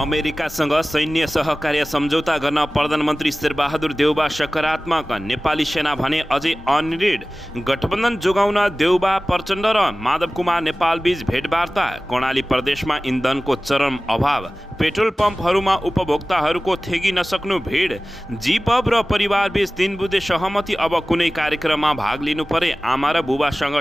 अमेरिकासँग सैन्य सहकार्य सम्झौता गर्न प्रधानमन्त्री शेरबहादुर देउबा सकारात्मक। नेपाली सेना भने अझै अनरिड। गठबन्धन जोगाउन देउबा प्रचण्ड र माधव कुमार नेपालबीच भेटवार्ता। कर्णाली प्रदेशमा इन्धनको चरम अभाव। पेट्रोल पम्पहरूमा उपभोक्ताहरूको थेगी नसक्नु भिड। जिपब र परिवारबीच तिन बुधे सहमति। अब कुनै कार्यक्रममा भाग लिनु परे आमा र बुबासँग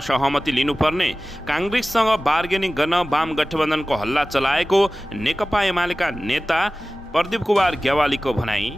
सहमति लिनुपर्ने। काङ्ग्रेससँग बार्गेनिङ गर्न वाम गठबन्धनको हल्ला चलाएको नेकपा एमालेका नेता प्रदीप कुमार ग्यावालीको भनाई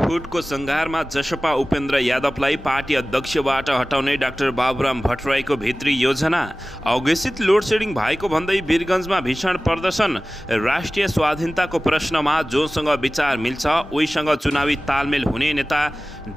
फुटको सङ्घारमा जसपा उपेन्द्र यादवलाई पार्टी अध्यक्षबाट हटाउने डाक्टर बाबुराम भट्टराईको भित्री योजना अघोषित लोड सेडिङ भएको भन्दै वीरगन्जमा भीषण प्रदर्शन राष्ट्रिय स्वाधीनताको प्रश्नमा जोसँग विचार मिल्छ उहीसँग चुनावी तालमेल हुने नेता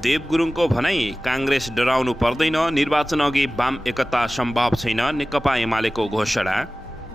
देव गुरुङको भनाई काङ्ग्रेस डराउनु पर्दैन निर्वाचन अघि वाम एकता सम्भव छैन नेकपा एमालेको घोषणा।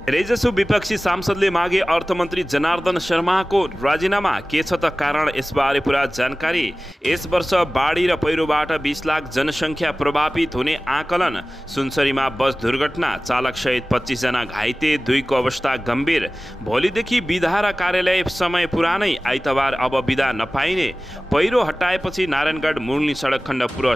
धेरैजसो विपक्षी सांसदले मागे अर्थमन्त्री जनार्दन शर्माको राजीनामा। के छ त कारण? यसबारे पुरा जानकारी। यस वर्ष बाढी र पहिरोबाट बिस लाख जनसङ्ख्या प्रभावित हुने आकलन। सुनसरीमा बस दुर्घटना चालकसहित पच्चिसजना घाइते दुईको अवस्था गम्भीर। भोलिदेखि विधा र कार्यालय समय पुरानै आइतबार अब विदा नपाइने। पहिरो हटाएपछि नारायणगढ मुरली सडक खण्ड पुनः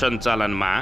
सञ्चालनमा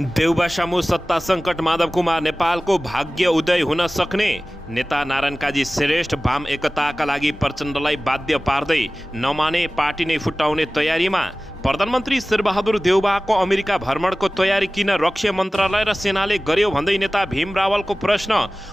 देउबासामु सत्ता सङ्कट माधव कुमार नेपालको भाग्य उदय हुन सक्ने। नेता नारायण काजी श्रेष्ठ वाम एकताका लागि प्रचण्डलाई बाध्य पार्दै नमाने पार्टी नै फुटाउने तयारीमा। प्रधानमन्त्री शेरबहादुर देउबाको अमेरिका भ्रमणको तयारी किन रक्षा मन्त्रालय र सेनाले गर्यो भन्दै नेता भीम रावलको प्रश्न।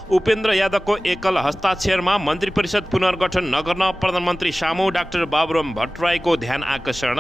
उपेन्द्र यादवको एकल हस्ताक्षरमा मन्त्री परिषद पुनर्गठन नगर्न प्रधानमन्त्री सामु डाक्टर बाबुराम भट्टराईको ध्यान आकर्षण।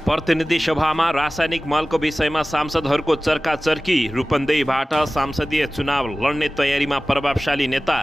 प्रतिनिधि सभामा रासायनिक मलको विषयमा सांसदहरूको चर्काचर्की। रूपन्देहीबाट संसदीय चुनाव लड्ने तयारीमा प्रभावशाली नेता।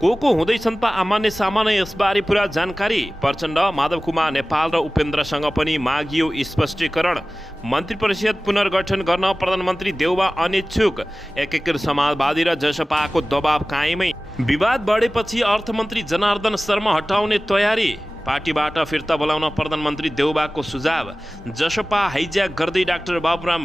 को को हुँदैछन् त सामान्य सामान्य यसबारे पुरा जानकारी? प्रचण्ड माधव कुमार नेपाल र उपेन्द्रसँग पनि मागियो स्पष्टीकरण। मन्त्री परिषद पुनर्गठन गर्न प्रधानमन्त्री देउबा अनिच्छुक। एकीकृत समाजवादी र जसपाको दबाव कायमै। विवाद बढेपछि अर्थमन्त्री जनार्दन शर्मा हटाउने तयारी। पार्टीबाट फिर्ता बोलाउन प्रधानमन्त्री देउबाको सुझाव। जसपा हाइज्याक गर्दै डाक्टर बाबुराम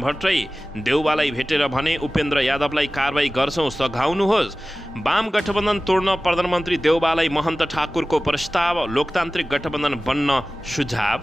भट्टराई देउबालाई भेटेर भने उपेन्द्र यादवलाई कारवाही गर्छौँ सघाउनुहोस्। वाम गठबन्धन तोड्न प्रधानमन्त्री देउबालाई महन्त ठाकुरको प्रस्ताव लोकतान्त्रिक गठबन्धन बन्न सुझाव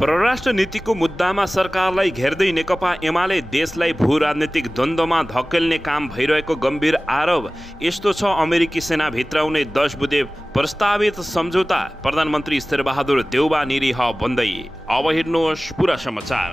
परराष्ट्र नीतिको मुद्दामा सरकारलाई घेर्दै नेकपा एमाले देशलाई भू राजनीतिक द्वन्द्वमा धकेल्ने काम भइरहेको गम्भीर आरोप। यस्तो छ अमेरिकी सेना भित्राउने दस बुधे प्रस्तावित सम्झौता प्रधानमन्त्री शेरबहादुर देउबा निरीह बन्दै। अब हेर्नुहोस् पुरा समाचार।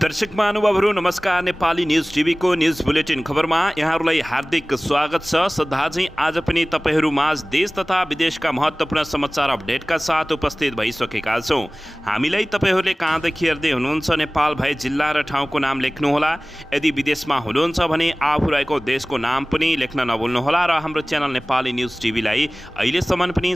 दर्शक महानुभावहरू नमस्कार। नेपाली न्युज टिभीको न्युज बुलेटिन खबरमा यहाँहरूलाई हार्दिक स्वागत छ। चाहिँ आज पनि तपाईँहरू माझ देश तथा विदेशका महत्त्वपूर्ण समाचार अपडेटका साथ उपस्थित भइसकेका छौँ। हामीलाई तपाईँहरूले कहाँदेखि हेर्दै हुनुहुन्छ? नेपाल भए जिल्ला र ठाउँको नाम लेख्नुहोला। यदि विदेशमा हुनुहुन्छ भने आफू रहेको देशको नाम पनि लेख्न नभुल्नुहोला र हाम्रो च्यानल नेपाली न्युज टिभीलाई अहिलेसम्म पनि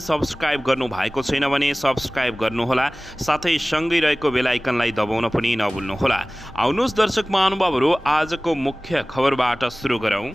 सब्सक्राइब गर्नु भएको छैन भने सब्सक्राइब गर्नुहोला। साथै सँगै रहेको बेलायकनलाई दबाउन पनि नभुल्नुहोला। आउनुहोस् दर्शक महानुभावहरू आजको मुख्य खबरबाट सुरु गरौँ।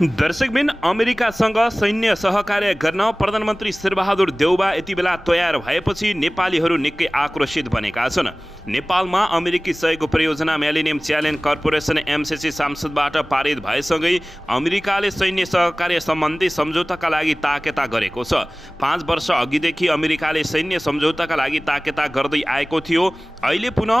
दर्शकबिन अमेरिकासँग सैन्य सहकार्य गर्न प्रधानमन्त्री शेरबहादुर देउबा यति बेला तयार भएपछि नेपालीहरू निकै आक्रोशित बनेका छन्। नेपालमा अमेरिकी सहयोग परियोजना मेलिनियम च्यालेन्ज कर्पोरेसन एमसिसी सांसदबाट पारित भएसँगै अमेरिकाले सैन्य सहकार्य सम्बन्धी सम्झौताका लागि ताकेता गरेको छ। पाँच वर्ष अघिदेखि अमेरिकाले सैन्य सम्झौताका लागि ताकेता गर्दै आएको थियो। अहिले पुनः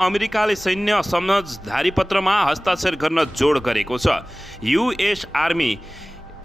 अमेरिकाले सैन्य समझदारी पत्रमा हस्ताक्षर गर्न जोड गरेको छ। युएस आर्मी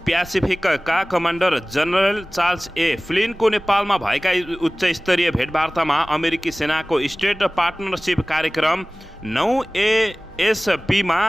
प्यासिफिकका कमान्डर जनरल चार्ल्स ए. फ्लिनको नेपालमा भएका उच्च स्तरीय भेटवार्तामा अमेरिकी सेनाको स्टेट पार्टनरसिप कार्यक्रम नौ एएसपीमा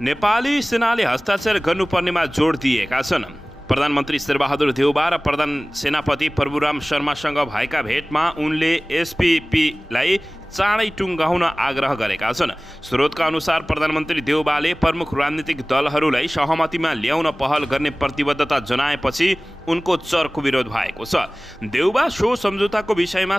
नेपाली सेनाले हस्ताक्षर गर्नुपर्नेमा जोड दिएका छन्। प्रधानमन्त्री शेरबहादुर देउबा र प्रधान सेनापति प्रभुराम शर्मासँग भएका भेटमा उनले एसपिपीलाई चाँडै टुङ्गाउन आग्रह गरेका छन्। स्रोतका अनुसार प्रधानमन्त्री देउबाले प्रमुख राजनीतिक दलहरूलाई सहमतिमा ल्याउन पहल गर्ने प्रतिबद्धता जनाएपछि उनको चर्को विरोध भएको छ। देउबा सो सम्झौताको विषयमा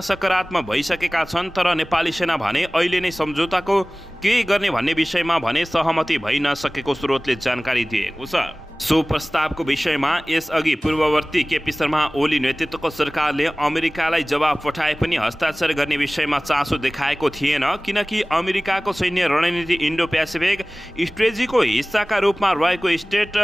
सकारात्मक भइसकेका छन् तर नेपाली सेना भने अहिले नै सम्झौताको के गर्ने भन्ने विषयमा भने सहमति भइ नसकेको स्रोतले जानकारी दिएको छ। सो प्रस्तावको विषयमा यसअघि पूर्ववर्ती केपी शर्मा ओली नेतृत्वको सरकारले अमेरिकालाई जवाब पठाए पनि हस्ताक्षर गर्ने विषयमा चासो देखाएको थिएन किनकि अमेरिकाको सैन्य रणनीति इन्डो पेसिफिक स्ट्रेटेजीको हिस्साका रूपमा रहेको स्टेट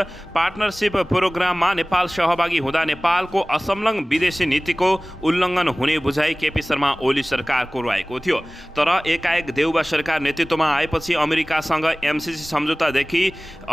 पार्टनरसिप प्रोग्राममा नेपाल सहभागी हुँदा नेपालको असंलग्न विदेशी नीतिको उल्लङ्घन हुने बुझाइ केपी शर्मा ओली सरकारको रहेको थियो। तर एकाएक देउबा सरकार नेतृत्वमा आएपछि अमेरिकासँग एमसिसी सम्झौतादेखि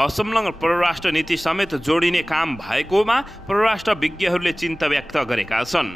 असंलग्न परराष्ट्र नीति समेत जोडिने काम भएकोमा परराष्ट्र विज्ञहरूले चिन्ता व्यक्त गरेका छन्।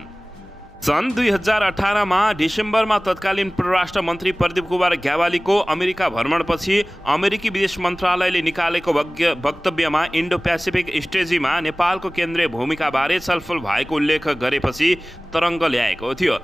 सन् दुई हजार अठारमा डिसेम्बरमा तत्कालीन परराष्ट्र मन्त्री प्रदीप कुमार ग्यावालीको अमेरिका भ्रमणपछि अमेरिकी विदेश मन्त्रालयले निकालेको वक्तव्यमा इन्डो पेसिफिक स्ट्रेजीमा नेपालको केन्द्रीय भूमिकाबारे छलफल भएको उल्लेख गरेपछि तरङ्ग ल्याएको थियो।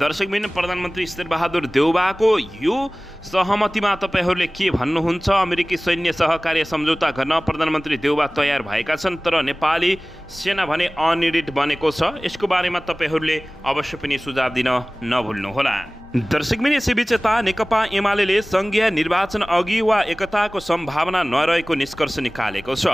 दर्शकबिन प्रधानमन्त्री शेरबहादुर देउबाको यो सहमतिमा तपाईँहरूले के भन्नुहुन्छ? अमेरिकी सैन्य सहकार्य सम्झौता गर्न प्रधानमन्त्री देउबा तयार भएका छन् तर नेपाली सेना भने अनिडिट बनेको छ। यसको बारेमा तपाईँहरूले अवश्य पनि सुझाव दिन नभुल्नुहोला। दर्शकबिन यसैबीच यता नेकपा एमाले सङ्घीय निर्वाचन अघि वा एकताको सम्भावना नरहेको निष्कर्ष निकालेको छ।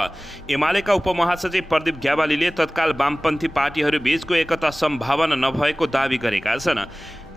एमालेका उपमहासचिव प्रदीप ग्यावालीले तत्काल वामपन्थी पार्टीहरू बिचको एकता सम्भावना नभएको दावी गरेका छन्।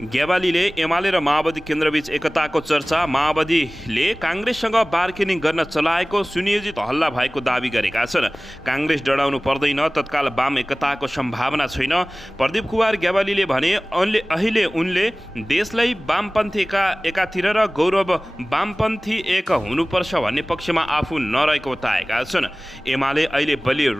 ग्यावालीले एमाले र माओवादी केन्द्रबीच एकताको चर्चा माओवादीले काङ्ग्रेससँग बार्गेनिङ गर्न चलाएको सुनियोजित हल्ला भएको दावी गरेका छन्। काङ्ग्रेस डराउनु पर्दैन तत्काल वाम एकताको सम्भावना छैन। प्रदीप कुमार ग्यावालीले भने अहिले उनले देशलाई वामपन्थीका एकातिर र गौरव वामपन्थी एक हुनुपर्छ भन्ने पक्षमा आफू नरहेको बताएका छन्। एमाले अहिले बलियो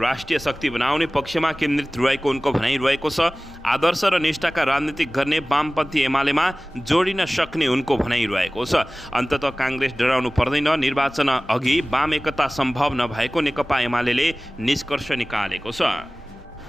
राष्ट्रिय शक्ति बनाउने पक्षमा केन्द्रित रहेको उनको भनाइ रहेको छ। आदर्श र निष्ठाका राजनीतिक गर्ने वामपन्थी वामपन्थी एमालेमा जोडिन सक्ने उनको भनाइरहेको छ। अन्तत काङ्ग्रेस डराउनु पर्दैन। निर्वाचन अघि वाम एकता सम्भव नभएको नेकपा एमाले निष्कर्ष निकालेको छ।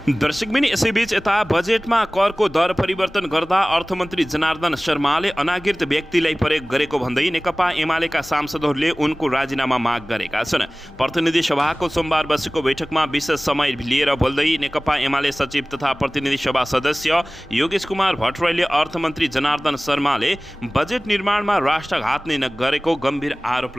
दर्शकबिन यसैबीच यता बजेटमा करको दर परिवर्तन गर्दा अर्थमन्त्री जनार्दन शर्माले अनागृत व्यक्तिलाई प्रयोग गरेको भन्दै नेकपा एमालेका सांसदहरूले उनको राजीनामा माग गरेका छन्। प्रतिनिधि सभाको सोमबार बसेको बैठकमा विशेष समय लिएर बोल्दै नेकपा एमाले सचिव तथा प्रतिनिधि सभा सदस्य योगेश कुमार भट्टराईले अर्थमन्त्री जनार्दन शर्माले बजेट निर्माणमा राष्ट्रघात नै गरेको गम्भीर आरोप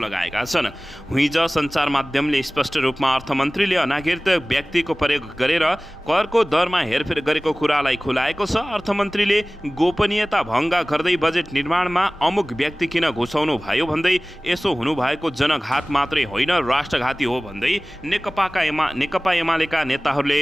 लगाएका छन्। हिज सञ्चार माध्यमले स्पष्ट रूपमा अर्थमन्त्रीले अनागृत व्यक्तिको प्रयोग गरेर करको दरमा हेरफेर गरेको कुरालाई खुलाएको छ। अर्थमन्त्रीले गोपनीयता भङ्ग गर्दै बजेट निर्माणमा अमुक व्यक्ति किन घुसाउनु भयो भन्दै यसो हुनुभएको जनघात मात्रै होइन राष्ट्रघाती हो भन्दै नेकपाका एमा नेकपा एमालेका नेताहरूले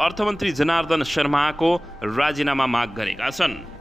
अर्थमन्त्री जनार्दन शर्माको राजीनामा माग गरेका छन्।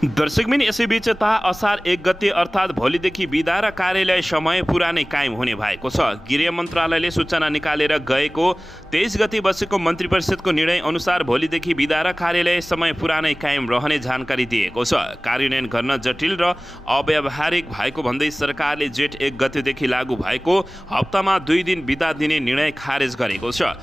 दर्शकबिन यसैबीच यता असार एक गते अर्थात् भोलिदेखि विधा र कार्यालय समय पुरानै कायम हुने भएको छ। गृह मन्त्रालयले सूचना निकालेर गएको तेइस गति बसेको मन्त्री परिषदको निर्णय अनुसार भोलिदेखि विधा र कार्यालय समय पुरानै कायम रहने जानकारी दिएको छ। कार्यान्वयन गर्न जटिल र अव्यावहारिक भएको भन्दै सरकारले जेठ एक गतेदेखि लागू भएको हप्तामा दुई दिन बिदा दिने निर्णय खारेज गरेको छ।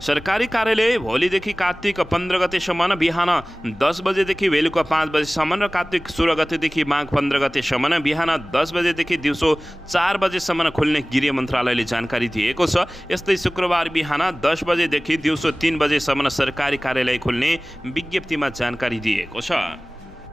सरकारी कार्यालय भोलिदेखि कार्तिक पन्ध्र गतेसम्म बिहान दस बजेदेखि बेलुका पाँच बजेसम्म र कार्तिक सोह्र गतेदेखि माघ पन्ध्र गतेसम्म बिहान दस बजेदेखि दिउँसो चार बजेसम्म खुल्ने गृह मन्त्रालयले जानकारी दिएको छ। यस्तै शुक्रबार बिहान दस बजेदेखि दिउँसो तिन बजेसम्म सरकारी कार्यालय खुल्ने विज्ञप्तिमा जानकारी दिएको छ।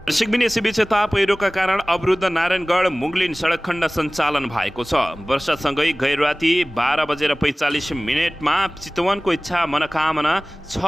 यसैबीच यता पहिरोका कारण अवरुद्ध नारायणगढ मुगलिन सडक खण्ड सञ्चालन भएको छ। वर्षासँगै गैर राति बाह्र बजेर पैँचालिस मिनटमा चितवनको इच्छा मनोकामना छ।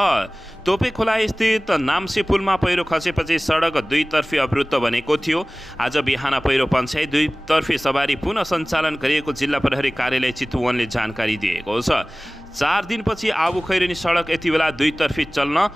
तोपे खोला स्थित नाम्से पुलमा पहिरो खसेपछि सडक दुईतर्फी अवरुद्ध बनेको थियो। आज बिहान पहिरो पञ्चायत दुईतर्फी सवारी पुनः सञ्चालन गरिएको जिल्ला प्रहरी कार्यालय चितवनले जानकारी दिएको छ। चार दिनपछि आबु खैरेनी सडक यति बेला दुईतर्फी चल्न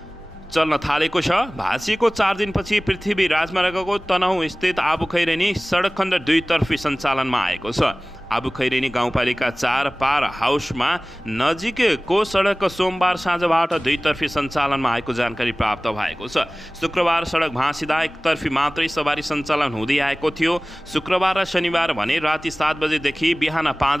चल्न थालेको छ। भाँसिएको चार दिनपछि पृथ्वी राजमार्गको तनहु स्थित आबु खैरेनी सडक खण्ड दुईतर्फी सञ्चालनमा आएको छ। आबु खैरेनी गाउँपालिका चार पार हाउसमा नजिकको सडक सोमबार साँझबाट दुईतर्फी सञ्चालनमा आएको जानकारी प्राप्त भएको छ। शुक्रबार सडक भाँसिँदा एकतर्फी मात्रै सवारी सञ्चालन हुँदै आएको थियो। शुक्रबार र शनिबार भने राति सात बजेदेखि बिहान पाँच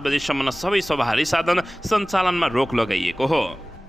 बजेसम्म सबै सवारी साधन सञ्चालनमा रोक लगाइएको हो।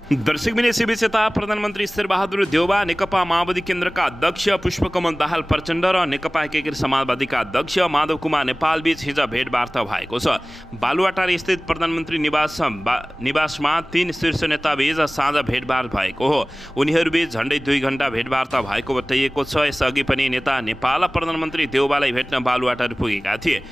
दर्शकबिन यसैबीच यता प्रधानमन्त्री शेरबहादुर देउबा नेकपा माओवादी केन्द्रका अध्यक्ष पुष्पकमल दाहाल प्रचण्ड र नेकपा एकीकृत समाजवादीका अध्यक्ष माधव कुमार नेपालबीच हिज भेटवार्ता भएको छ बालुवाटार स्थित प्रधानमन्त्री निवास निवासमा तीन शीर्ष नेताबीच साँझ भेटवाट भएको हो। उनीहरूबीच झन्डै दुई घन्टा भेटवार्ता भएको बताइएको छ यसअघि पनि नेता नेपाल प्रधानमन्त्री देउबालाई भेट्न बालुवाटार पुगेका थिए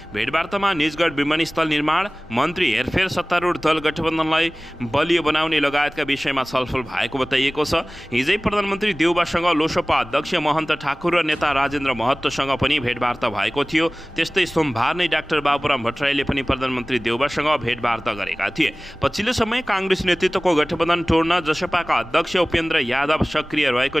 भेटवार्तामा निजगढ विमानस्थल निर्माण मन्त्री हेरफेर सत्तारूढ दल गठबन्धनलाई बलियो बनाउने लगायतका विषयमा छलफल भएको बताइएको छ। हिजै प्रधानमन्त्री देउबासँग लोसपा अध्यक्ष महन्त ठाकुर र नेता राजेन्द्र महत्वसँग पनि भेटवार्ता भएको थियो। त्यस्तै सोमबार नै डाक्टर बाबुराम भट्टराईले पनि प्रधानमन्त्री देउबासँग भेटवार्ता गरेका थिए। पछिल्लो समय काङ्ग्रेस नेतृत्वको गठबन्धन तोड्न जसपाका अध्यक्ष उपेन्द्र यादव सक्रिय रहेको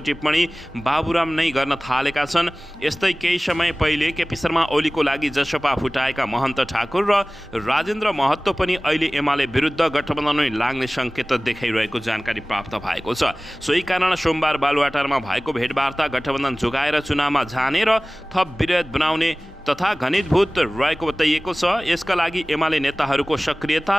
टिप्पणी बाबुराम नै गर्न थालेका छन्। यस्तै केही समय पहिले केपी शर्मा ओलीको लागि जसपा फुटाएका महन्त ठाकुर र राजेन्द्र महत्व पनि अहिले एमाले विरुद्ध गठबन्धनै लाग्ने सङ्केत देखाइरहेको जानकारी प्राप्त भएको छ। सोही कारण सोमबार बालुवाटारमा भएको भेटवार्ता गठबन्धन जोगाएर चुनावमा जाने र थप विरोध बनाउने तथा घनितभूत रहेको बताइएको छ। यसका लागि एमाले नेताहरूको सक्रियता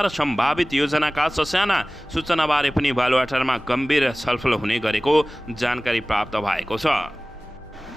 र सम्भावित योजनाका ससाना सूचनाबारे पनि बालुवाटारमा गम्भीर छलफल हुने गरेको जानकारी प्राप्त भएको छ।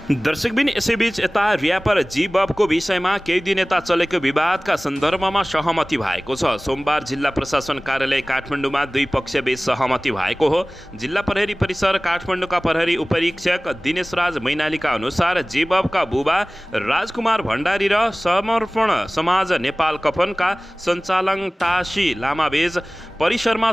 दर्शकबिन यसैबीच यता ऱ्यापर जी बबको विषयमा केही दिन यता चलेको विवादका सन्दर्भमा सहमति भएको छ। सोमबार जिल्ला प्रशासन कार्यालय काठमाडौँमा दुई पक्षबीच सहमति भएको हो। जिल्ला प्रहरी परिसर काठमाडौँका प्रहरी उपरीक्षक दिनेश राज मैनालीका अनुसार जी बबका बुबा राजकुमार भण्डारी र समर्पण समाज नेपाल कफनका सञ्चालक टासी लामाबेज परिसरमा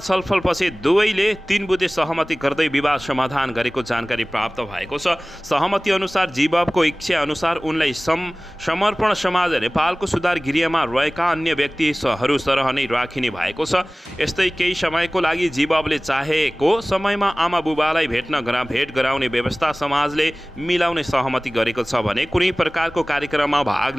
छलफलपछि दुवैले तिन बुधे सहमति गर्दै विवाद समाधान गरेको जानकारी प्राप्त भएको छ। सहमति अनुसार अनुसार जीवको इच्छा अनुसार उनलाई सम समर्पण समाज नेपालको सुधार गृहमा रहेका अन्य व्यक्तिहरू सरह नै राखिने भएको छ यस्तै केही समयको लागि जीवले चाहेको समयमा आमा बुबालाई भेट्न गरा भेट गराउने व्यवस्था समाजले मिलाउने सहमति गरेको छ भने कुनै प्रकारको कार्यक्रममा भाग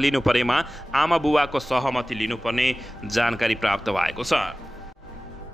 लिनु परेमा आमा बुबाको सहमति लिनुपर्ने जानकारी प्राप्त भएको छ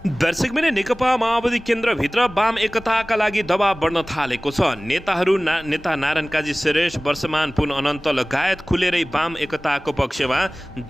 दर्शक मैले नेकपा माओवादी केन्द्रभित्र वाम एकताका लागि दबाब बढ्न थालेको छ। नेताहरू ना नेता नारायण काजी श्रेष्ठ वर्षमान पुन अनन्त लगायत खुलेरै वाम एकताको पक्षमा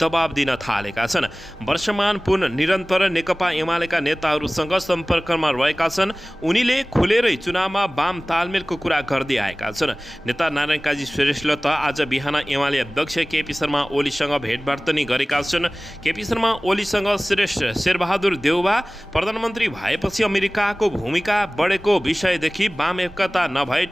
दबाब दिन थालेका छन्। वर्षमान पुन निरन्तर नेकपा एमालेका नेताहरूसँग सम्पर्कमा रहेका छन्। उनीले खुलेरै चुनावमा वाम तालमेलको कुरा गर्दै आएका छन्। नेता नारायण काजी श्रेष्ठले त आज बिहान एमाले अध्यक्ष केपी शर्मा ओलीसँग भेटवार्ता गरेका छन्। केपी शर्मा ओलीसँग श्रेष्ठ शेरबहादुर देउबा प्रधानमन्त्री भएपछि अमेरिकाको भूमिका बढेको विषयदेखि वाम एकता नभए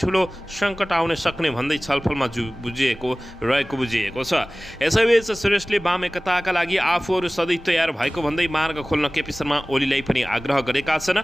ठुलो सङ्कट आउन सक्ने भन्दै छलफलमा जु बुझिएको रहेको बुझिएको छ। यसैबीच सुरेशले वाम एकताका लागि आफूहरू सधैँ तयार भएको भन्दै मार्ग खोल्न केपी शर्मा ओलीलाई पनि आग्रह गरेका छन्।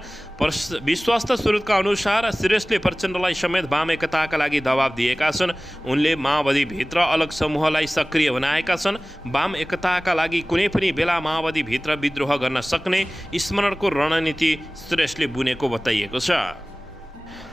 विश्वस्त स्रोतका अनुसार सुरेशले प्रचण्डलाई समेत वाम एकताका लागि दबाब दिएका छन्। उनले माओवादीभित्र अलग समूहलाई सक्रिय बनाएका छन्। वाम एकताका लागि कुनै पनि बेला माओवादीभित्र विद्रोह गर्न सक्ने स्मरण सरकारको रणनीति श्रेष्ठले बुनेको बताइएको छ।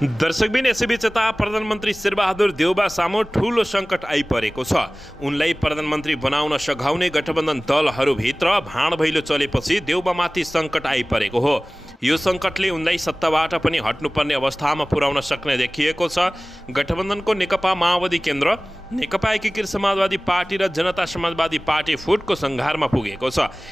दर्शकबिन यसैबीच यता प्रधानमन्त्री शेरबहादुर देउबा सामु ठुलो सङ्कट आइपरेको छ। उनलाई प्रधानमन्त्री बनाउन सघाउने गठबन्धन दलहरूभित्र भाँड भैलो चलेपछि देउबामाथि सङ्कट आइपरेको हो। यो सङ्कटले उनलाई सत्ताबाट पनि हट्नुपर्ने अवस्थामा पुर्याउन सक्ने देखिएको छ। गठबन्धनको नेकपा माओवादी केन्द्र नेकपा एकीकृत समाजवादी पार्टी र जनता समाजवादी पार्टी फुटको सङ्घारमा पुगेको छ।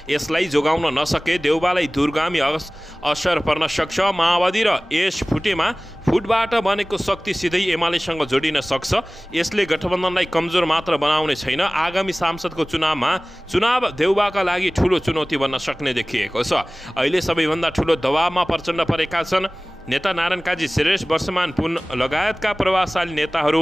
यसलाई जोगाउन नसके देउबालाई दुर्गामी असर पर्न सक्छ। माओवादी र यस फुटेमा फुटबाट बनेको शक्ति सिधै एमालेसँग जोडिन सक्छ। यसले गठबन्धनलाई कमजोर मात्र बनाउने छैन। आगामी सांसदको चुनावमा चुनाव देउबाका लागि ठुलो चुनौती बन्न सक्ने देखिएको छ। अहिले सबैभन्दा ठुलो दबावमा प्रचण्ड परेका छन्। नेता नारायण काजी श्रेष्ठ वर्षमान पुन लगायतका प्रभावशाली नेताहरू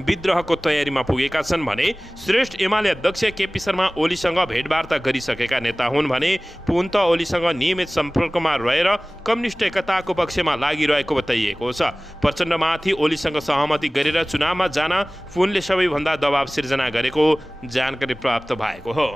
विद्रोहको तयारीमा पुगेका छन् भने श्रेष्ठ एमाले अध्यक्ष केपी शर्मा ओलीसँग भेटवार्ता गरिसकेका नेता हुन् भने पुन त ओलीसँग नियमित सम्पर्कमा रहेर कम्युनिस्ट एकताको पक्षमा लागिरहेको बताइएको छ। प्रचण्डमाथि ओलीसँग सहमति गरेर चुनावमा जान पुनले सबैभन्दा दबाव सिर्जना गरेको जानकारी प्राप्त भएको हो।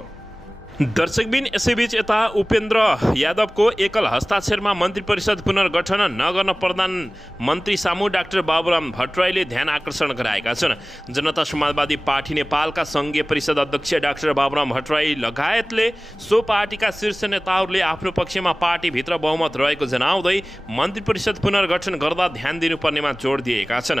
दर्शकबिन यसैबीच यता उपेन्द्र यादवको एकल हस्ताक्षरमा मन्त्री परिषद पुनर्गठन नगर्न प्रधान मन्त्री सामु डाक्टर बाबुराम भट्टराईले ध्यान आकर्षण गराएका छन्। जनता समाजवादी पार्टी नेपालका सङ्घीय परिषद अध्यक्ष डाक्टर बाबुराम भट्टराई लगायतले सो पार्टीका शीर्ष नेताहरूले आफ्नो पक्षमा पार्टीभित्र बहुमत रहेको जनाउँदै मन्त्री परिषद पुनर्गठन गर्दा ध्यान दिनुपर्नेमा जोड दिएका छन्।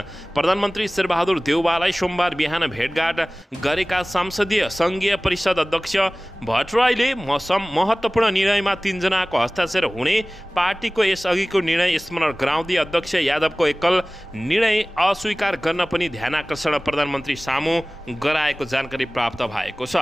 प्रधानमन्त्री शेरबहादुर देउबालाई सोमबार बिहान भेटघाट गरेका संसदीय सङ्घीय परिषद अध्यक्ष भट्ट भट्टराईले मसम महत्त्वपूर्ण निर्णयमा तिनजनाको हस्ताक्षर हुने पार्टीको यसअघिको निर्णय स्मरण गराउँदै अध्यक्ष यादवको एकल निर्णय अस्वीकार गर्न पनि ध्यानाकर्षण प्रधानमन्त्री सामु गराएको जानकारी प्राप्त भएको छ।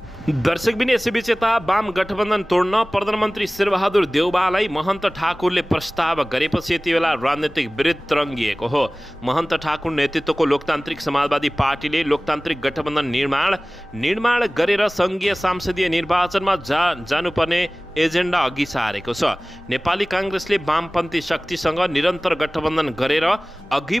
दर्शकबिन यसैबीच यता वाम गठबन्धन तोड्न प्रधानमन्त्री शेरबहादुर देउबालाई महन्त ठाकुरले प्रस्ताव गरेपछि यति बेला राजनैतिक विरोध तरङ्गिएको हो। महन्त ठाकुर नेतृत्वको लोकतान्त्रिक समाजवादी पार्टीले लोकतान्त्रिक गठबन्धन निर्माण निर्माण गरेर सङ्घीय सांसदीय निर्वाचनमा जा जानुपर्ने एजेन्डा अघि सारेको छ। नेपाली काङ्ग्रेसले वामपन्थी शक्तिसँग निरन्तर गठबन्धन गरेर अघि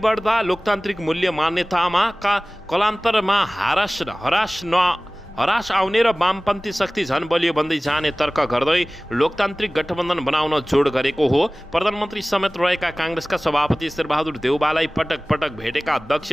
बढ्दा लोकतान्त्रिक मूल्य मान्यतामा का कलान्तरमा हारास हरास न हरास आउने र वामपन्थी शक्ति झन् बलियो भन्दै जाने तर्क गर्दै लोकतान्त्रिक गठबन्धन बनाउन जोड गरेको हो। प्रधानमन्त्री समेत रहेका काङ्ग्रेसका सभापति शेरबहादुर देउबालाई पटक पटक भेटेका अध्यक्ष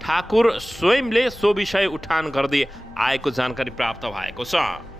ठाकुर स्वयंले सो विषय उठान गर्दै आएको जानकारी प्राप्त भएको छ।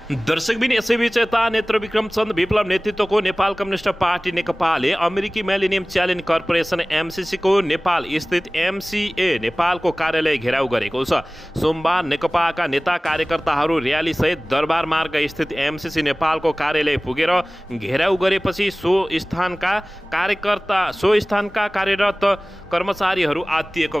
दर्शकबिन यसैबीच यता नेत्र विक्रम चन्द विप्लव नेतृत्वको नेपाल कम्युनिस्ट पार्टी नेकपाले अमेरिकी मेलिनियम च्यालेन्ज कर्पोरेसन एमसिसीको नेपाल स्थित एमसिए नेपालको कार्यालय घेराउ गरेको छ। सोमबार नेकपाका नेता कार्यकर्ताहरू र्यालीसहित दरबार मार्ग स्थित एमसिसी नेपालको कार्यालय पुगेर घेराउ गरेपछि सो स्थानका कार्यकर्ता सो स्थानका कार्यरत कर्मचारीहरू आत्तिएको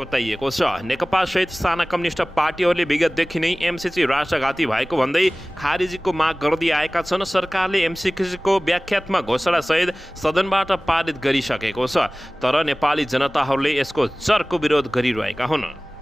बताइएको छ। नेकपासहित साना कम्युनिस्ट पार्टीहरूले विगतदेखि नै एमसिसी राष्ट्रघाती भएको भन्दै खारिज एमसिसीको माग गर्दै आएका छन् सरकारले एमसिसीको व्याख्यात्मक घोषणासहित सदनबाट पारित गरिसकेको छ तर नेपाली जनताहरूले यसको चर्को विरोध गरिरहेका हुन्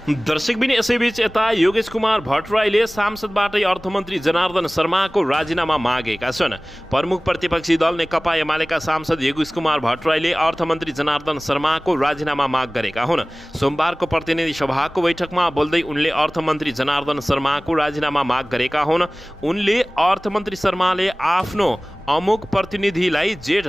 दर्शकबिन यसैबीच यता योगेश कुमार भट्टराईले सांसदबाटै अर्थमन्त्री जनार्दन शर्माको राजीनामा मागेका छन्। प्रमुख प्रतिपक्षी दल नेकपा एमालेका सांसद योगेश कुमार भट्टराईले अर्थमन्त्री जनार्दन शर्माको राजीनामा माग गरेका हुन्। सोमबारको प्रतिनिधि सभाको बैठकमा बोल्दै उनले अर्थमन्त्री जनार्दन शर्माको राजीनामा माग गरेका हुन्। उनले अर्थमन्त्री शर्माले आफ्नो अमुक प्रतिनिधिलाई जेठ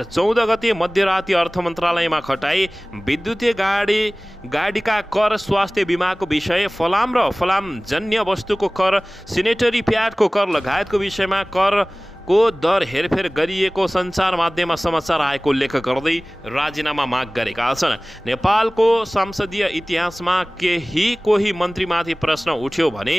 चौध गते मध्यराति अर्थ मन्त्रालयमा खटाई विद्युतीय गाडी गाडीका कर स्वास्थ्य बिमाको विषय फलाम र फलामजन्य वस्तुको कर सिनेटरी प्याडको कर लगायतको विषयमा कर को दर हेरफेर गरिएको सञ्चार माध्यममा समाचार आएको उल्लेख गर्दै राजीनामा माग गरेका छन्। नेपालको संसदीय इतिहासमा केही कोही मन्त्रीमाथि प्रश्न उठ्यो भने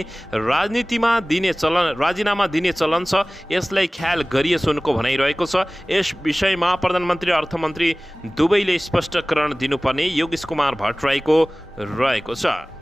राजनीतिमा दिने चलन राजीनामा दिने चलन छ यसलाई ख्याल गरिए सुनको भनाइरहेको छ। यस विषयमा प्रधानमन्त्री अर्थमन्त्री दुवैले स्पष्टीकरण दिनुपर्ने योगेश कुमार भट्टराईको रहेको छ।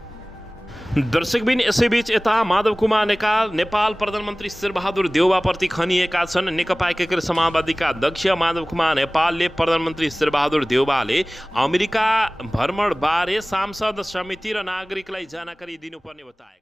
दर्शकबिन यसैबीच यता माधव कुमार नेकाल नेपाल प्रधानमन्त्री शेरबहादुर देउवाप्रति खनिएका छन्। नेकपा एकीकृत समाजवादीका अध्यक्ष माधव कुमार नेपालले प्रधानमन्त्री शेरबहादुर देउवाले अमेरिका भ्रमणबारे सांसद समिति र नागरिकलाई जानकारी दिनुपर्ने बताएका